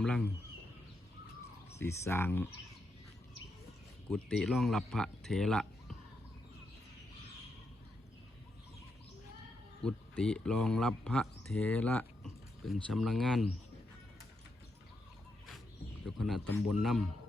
ำลังสีสาง กุฏิร่องรับพระเถระกุฏิรองรับพระเถระเป็นสำนักงานเจ้าคณะตำบลน้ำ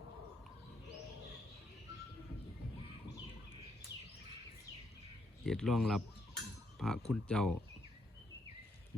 เหตุรองรับพระคุณเจ้า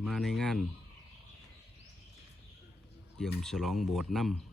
มาในงาน เตรียมฉลองโบสถ์น้ำ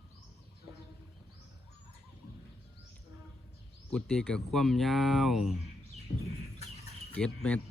กุฏิกับความยาวเจ็ดเมตร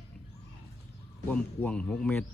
ความกว้างหกเมตร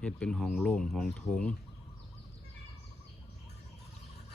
เฮ็ดเป็นห้องโล่งห้องโถง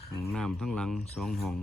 ห้องน้ำทั้งหลังสองห้อง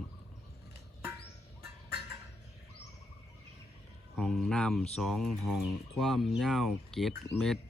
ห้องน้ำสองห้อง ความยาวเจ็ดเมตร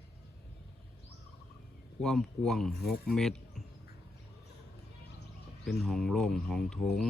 ความกว้างหกเมตร เป็นห้องโล่งห้องโถง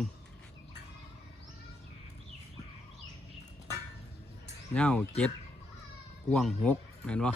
ยาเจ็ดกว้างหกแม่นวะ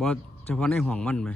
บอเฉพาะในห้องมันไหม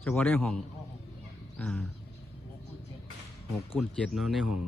เฉพาะในห้องอ่าหกคูณเจ็ดเนาะในห้อง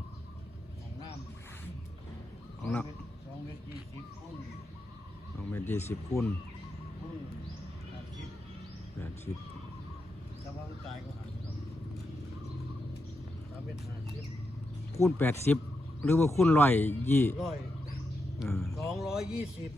ของน้ำ ห้องน้ สองเมตรยี่สิบคูณำสองเม ตรยี่สิบคูณคูณแปดสิบแปดสิบแต่ว่ามันตายก็หันครับสามเมตรห้าสิบคูณแปดสิบหรือว่าคูณร้อยยี่ร้อยเออสองร้อยยี่สิบ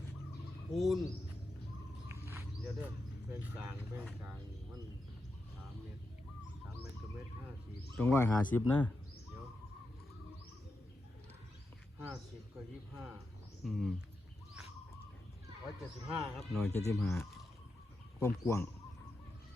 คูณเดี๋ยวเด้อเป็นกลางเป็นกลางมันสามเมตรสามเมตรกับเมตรห้าสิบต้องร้อยห้าสิบนะเดี๋ยวห้าสิบก็ยี่สิบห้าอืม ร้อยเจ็ดสิบห้าครับร้อยเจ็ดสิบห้าความกว้าง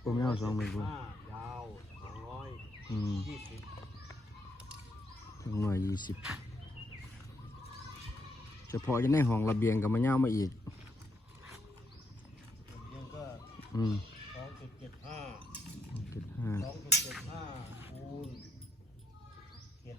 ความยาวสองเมตรกว่าห้ายาวสองร้อยอืมยี่สิบถึงร้อยยี่สิบเฉพาะจะในห้องระเบียงกับมันยาวมาอีกยังก็อืมสองจุดเจ็ดห้าเจ็ดห้าสองจุดเจ็ดห้าคูณเจ็ด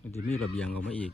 มันจะมีระเบียงออกมาอีก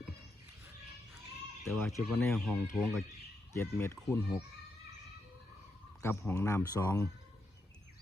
แต่ว่าเฉพาะในห้องโถงกับเจ็ดเมตรคูณหกกับห้องน้ำสอง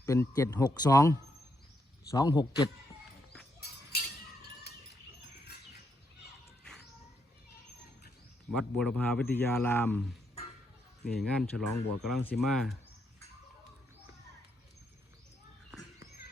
เป็นเจ็ดหกสองสองหกเจ็ดวัดบุรพาวิทยาราม นี่งานฉลองบวชกำลังสิมา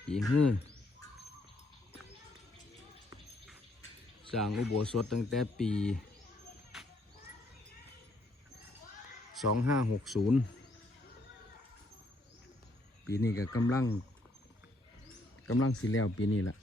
อีฮือสร้างอุโบสถตั้งแต่ปี 2560ปีนี้ก็กำลังกำลังสิแล้วปีนี้ละ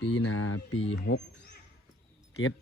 ปีนาปีหกเก็ด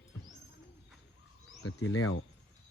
ก็ที่แล้ว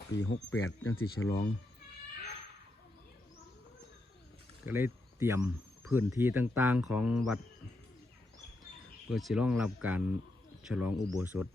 ปีหกแปดยังสิฉลอง ก็เลยเตรียมพื้นที่ต่าง ๆ ของวัด เพื่อสิรองรับการฉลองอุโบสถ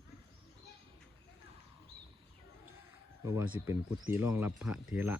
เพราะว่าสิเป็นกุฏิร่องรับพระเถระ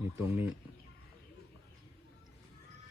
นี่ตรงนี้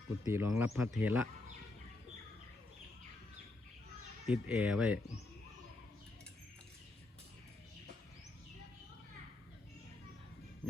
กุฏิรองรับพระเถระติดแอร์ไว้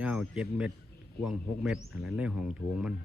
ยาวเจ็ดเมตร กว้างหกเมตร อะไรในห้องโถงมัน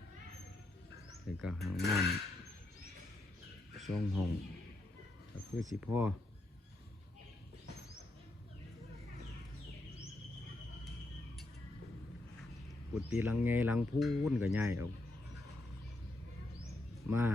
แล้วก็ห้องน้ำสองห้องก็คือสิพ่อ กุฏิหลังไงหลังพูนก็ง่ายเอามา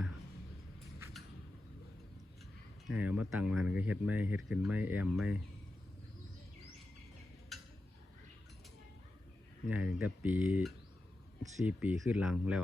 ง่ายเอามาตั้งมันก็เฮ็ดไม่เฮ็ดขึ้นไม่แอมไม่ง่ายตั้งแต่ปีสี่ปีขึ้นหลังแล้ว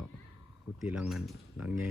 กุฏิหลังนั้นหลังไง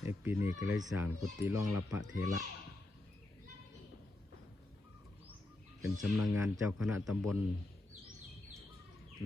ในปีนี้ก็เลยสร้างกุฏิรองรับพระเถระ เป็นสำนักงงานเจ้าคณะตำบล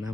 นำ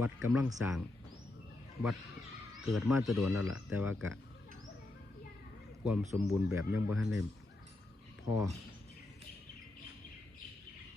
วัดกำลังสร้าง วัดเกิดมาแตะโดนแล้วล่ะ แต่ว่ากะ ความสมบูรณ์แบบยังบ่ทันได้พ่อ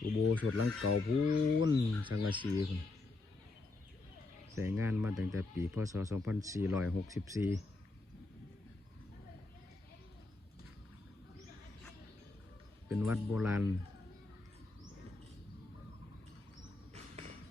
อุโบสถหลังเก่าพูนสังกะสีพุ่น ใส่งานมาตั้งแต่ปีพศ 2464เป็นวัดโบราณ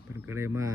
เพิ่นก็เลยมา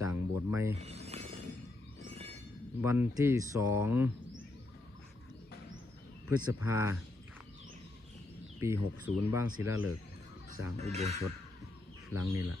สั่งโบสถ์ใหม่ วันที่สองพฤษภา ปี 60 บ้างศิลาฤกษ์สร้างอุโบสถหลังนี่แหละ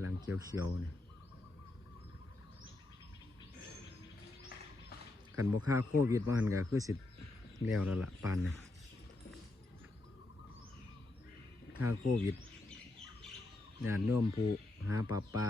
หลังเขียวๆเนี่ยขันบค่าโควิดมาหันก็คือสิแล้วแล้วละปานเนี่ยค่าโควิดญาติโยมผู้หาปลาปลา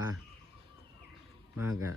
มากอะ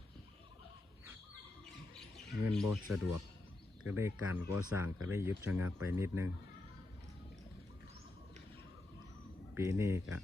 เงินบ่สะดวกก็ได้การก่อสร้างก็ได้ยุดชะงักไปนิดนึง ปีนี้ก็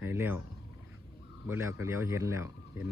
ให้แล้วเมื่อแล้วก็เลี้ยวเห็นแล้ว เห็น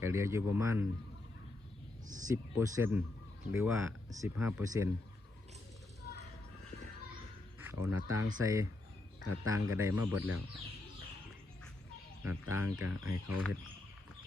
ก็เหลืออยู่ประมาณสิบเปอร์เซ็นหรือว่าสิบห้าเปอร์เซ็นเอาหน้าต่างใส่หน้าต่างก็ได้มาเบิดแล้วหน้าต่างก็ให้เขาเฮ็ด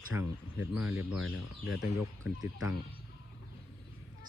ช่างเฮ็ดมาเรียบร้อยแล้วเหลือแต่ยกขึ้นติดตั้ง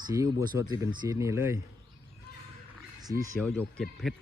สีอุโบสถจะเป็นสีนี้เลย สีเขียวหยกเกล็ดเพชร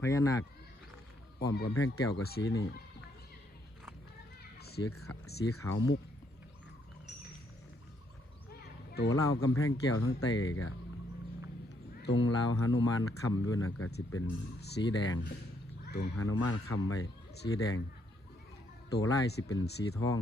พญานาค อ้อมกำแพงแก้วกับสีนี่สีขะสีขาวมุก ตัวเล่าวกำแพงแก้วทั้งเตะกะตรงราวหนุมานคำด้วยนะก็จะเป็นสีแดง ตรงหนุมานคำไว้สีแดง ตัวไล่สิเป็นสีทอง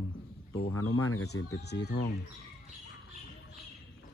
ตัวหนุมานก็จะเป็นสีทอง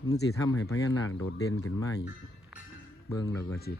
มันสิทำให้พญานาคโดดเด่นขึ้นมาอีกเบิ้งแล้วก็สิ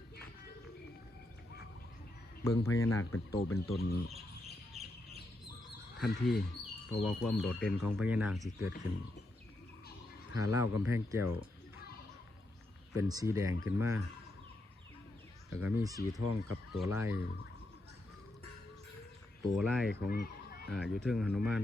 เบิ้งพญานาคเป็นโตเป็นตนทันทีเพราะว่าความโดดเด่นของพญานาคสิเกิดขึ้นถ้าเล่ากำแพงแก้วเป็นสีแดงขึ้นมาแล้วก็มีสีทองกับตัวไล่ตัวไล่ของอ่าอยู่เทิงหนุมาน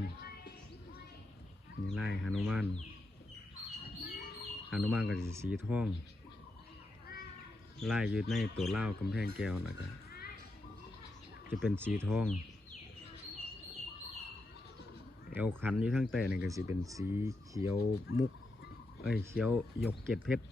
นี่ไล่หนุมานหนุมานก็จะสีทองไล่ยืดในตัวเล่ากำแพงแก้วนะครับ จะเป็นสีทองเอวขันอยู่ทั้งแต่นี่ก็จะเป็นสีเขียวมุก เอ้ยเขียวหยกเกล็ดเพชร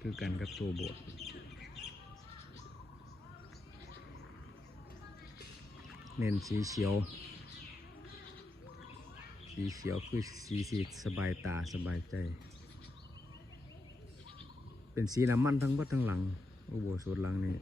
คือกันกับตัวโบสถ์เน้นสีเขียว สีเขียวคือสีสีสบายตาสบายใจ เป็นสีน้ำมันทั้งหมดทั้งหลัง อุโบสถหลังนี้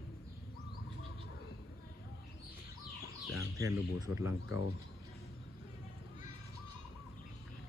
จางแทนอุโบสถหลังเก่า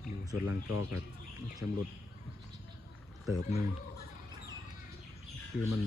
อุโบสถหลังเก่ากับสำรุดเติบหนึ่งคือมัน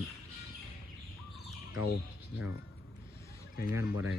เก่าแล้วใช้งานบ่ได้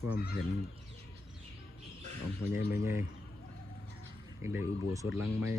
ความเห็นของพ่อใหญ่แม่ใหญ่ยังได้อุโบสถหลังไม่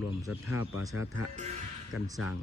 รวมศรัทธาปราชาทะกันสร้าง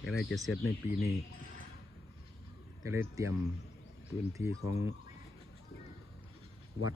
ก็ได้จะเสร็จในปีนี้ ก็ได้เตรียมพื้นที่ของวัด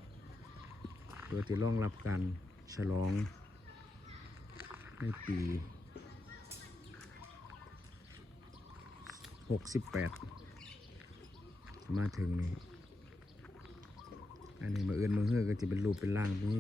เพื่อที่รองรับการฉลองในปี 68 มาถึงนี่อันนี้มาเอื้อนมือเฮือก็จะเป็นรูปเป็นร่างมี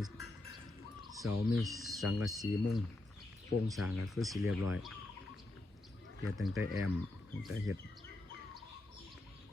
เสามีสังกะสีมุ้งโป่งสางก็คือสีเรียบร้อยเฮ็ดตั้งแต่แอมตั้งแต่เห็ด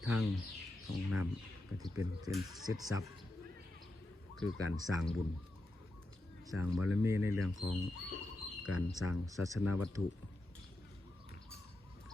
ทางของน้ำก็จะเป็นเป็นเซตซับคือการสร้างบุญ สร้างบารมีในเรื่องของการสร้างศาสนาวัตถุ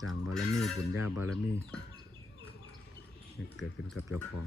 สร้างบารมีบุญญาบารมีเกิดขึ้นกับเจ้าของ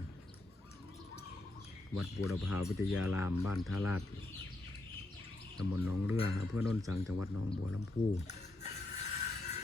วัดบูรพาวิทยารามบ้านท่าลาดตำบลหนองเรืออำเภอโนนสังจังหวัดหนองบัวลำพู